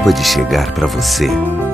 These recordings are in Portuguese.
Acaba de chegar para você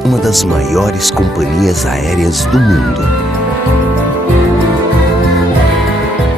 uma das maiores companhias aéreas do mundo.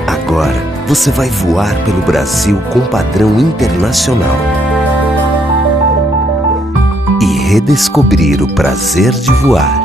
Agora você vai voar pelo Brasil com padrão internacional e redescobrir o prazer de voar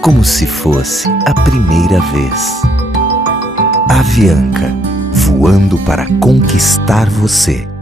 como se fosse a primeira vez. Avianca, voando para conquistar você.